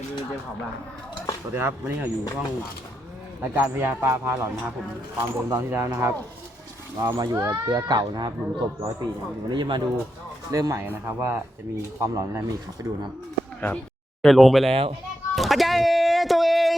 มส์เจมส์ของบ้างสวัสดีครับ วันนี้เราอยู่ช่องรายการพยาปลาพาหลอนนะครับผมความเดิมตอนที่แล้วนะครับ เรามาอยู่กับเรือเก่านะครับหลุมศพร้อยปีนะครับวันนี้จะมาดูเรื่องใหม่นะครับ ว่าจะมีความหลอนอะไรมีครับไปดูนะครับ ครับเคยลงไปแล้วอาจารย์ตัวเอง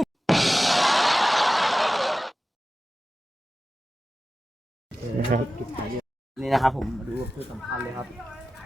นี่นะครับผมมาดูจุดสำคัญเลยครับ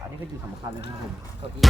อันนี้ก็จุดสำคัญเลยนะครับผมเก้าอี้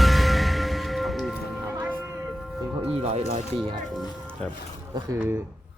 เก้าอี้นะครับ เป็นเก้าอี้ร้อยร้อยปีครับผมครับ ก็คือ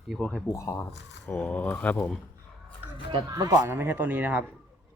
มีคนเคยปลูกคอครับโอ้ครับผม แต่เมื่อก่อนนะไม่ใช่ต้นนี้นะครับ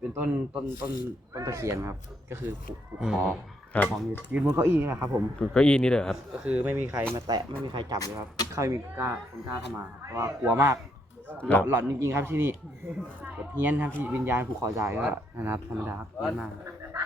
เป็นต้นต้นต้นต้นตะเคียนครับ ก็คือปลูกปลูกคอครับ ของยืนยืนบนเก้าอี้นี่แหละครับ ผม เก้าอี้นี่เลยครับ ก็คือไม่มีใครมาแตะไม่มีใครจับเลยครับใครมีกล้าคนกล้าเข้ามาเพราะว่ากลัวมากหลอนหลอนจริงๆครับที่นี่แบบเฮี้ยนครับที่วิญญาณผูกคอตายก็นะครับธรรมดาครับเฮี้ยนมาก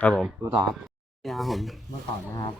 ครับผม ดูต่อครับนี่นะครับผมเมื่อก่อนนะครับ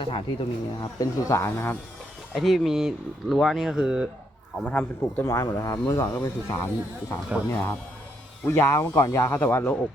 สถานที่ตรงนี้นะครับ เป็นสุสานนะครับ ไอ้ที่มีรั้วนี่ก็คือเอามาทำเป็นปลูกต้นไม้หมดแล้วครับ เมื่อก่อนก็เป็นสุสานสุสานคนเนี่ยนะครับอุยยาวเมื่อก่อนยาวครับแต่ว่าโลออก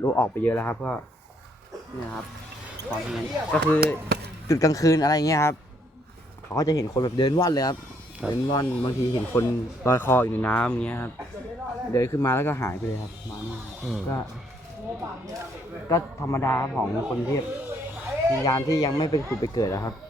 โลออกไปเยอะแล้วครับเพราะเนี่ยครับตอนนี้ก็คือจุดกลางคืนอะไรเงี้ยครับเขาก็จะเห็นคนแบบเดินว่อนเลยครับเดินว่อนบางทีเห็นคนลอยคออยู่ในน้ำอย่างเงี้ยครับเดินขึ้นมาแล้วก็หายไปเลยครับประมาณนี้อืมก็ก็ธรรมดาของคนที่ วิญญาณที่ยังไม่เป็นขุดไปเกิดนะครับ